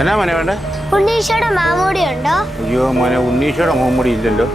എന്നാ മോനെ വേണ്ടേ? ഉണ്ണീഷയുടെ മാമൂടി ഉണ്ടോ? അയ്യോ മോനെ ഉണ്ണീഷയുടെ മുമ്പടി ഇല്ലല്ലോ.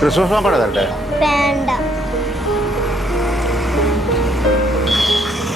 ക്രിസ്മസ് പാപ്പടെ തരട്ടെ? വേണ്ട.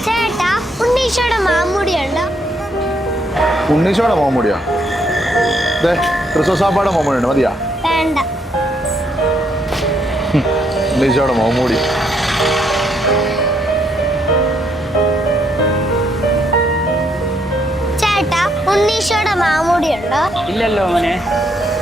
ചേട്ടാ ഉണ്ണീഷയുടെ മാമൂടി ഉണ്ടോ? ഉണ്ണീശോടെ മോമുടിയാ? ദേ ക്രിസ്മസ് ആപ്പാടെ മോമുടിയുണ്ട് മതിയാ? വേണ്ട. ഉണ്ണീശോടെ മോമുടി. ഉണ്ണീഷയുടെ മാമൂടി ഉണ്ടോ ഇല്ലല്ലോ മോനെ.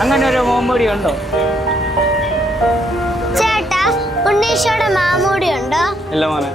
അങ്ങനെ ഒരു മാമൂടി ഉണ്ടോ ചേട്ടാ ഉണ്ണീഷയുടെ മാമൂടി ഉണ്ടോ ഇല്ല മോനെ.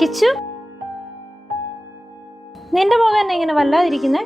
കിച്ചു നിന്റെ മുഖം എങ്ങനെ ഇങ്ങനെ വല്ലാതിരിക്കുന്നേ?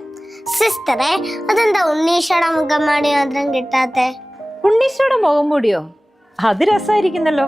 സിസ്റ്ററെ അതെന്താ ഉണ്ണീഷയുടെ മുഖം മാടി മാത്രം കിട്ടാത്തെ? ഉണ്ണീഷയുടെ മുഖം മൂടിയോ? അത് രസമായിരിക്കുന്നല്ലോ.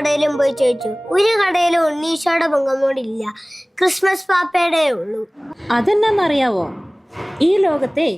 കടയിലും പോയി ചോദിച്ചു. ഒരു കടയിലും ഉണ്ണീഷയുടെ ഇല്ല. ക്രിസ്മസ് പാപ്പയുടെ ഉള്ളൂ. അതെന്നാന്നറിയാവോ? ഈ ലോകത്തെ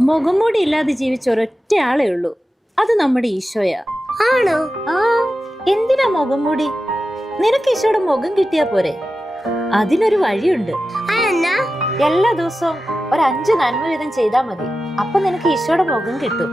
മുഖംമൂടി ഇല്ലാതെ ജീവിച്ച ഒരൊറ്റ ആളേ ഉള്ളൂ. അത് നമ്മുടെ ഈശോയാ. ആണോ? ആ എന്തിനാ മുഖംമൂടി? നിനക്ക് ഈശോയുടെ മുഖം കിട്ടിയാ പോരെ. അതിനൊരു വഴിയുണ്ട്. എല്ലാ ദിവസവും ഒരു അഞ്ചു നന്മ വീതം ചെയ്താൽ മതി. അപ്പൊ നിനക്ക് ഈശോയുടെ മുഖം കിട്ടും.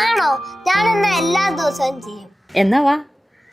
ആണോ? ഞാൻ എന്നാ എല്ലാ ദിവസവും ചെയ്യും. എന്നാ വാ.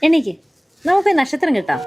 എണീക്ക്. നമുക്ക് നക്ഷത്രം കിട്ടാം.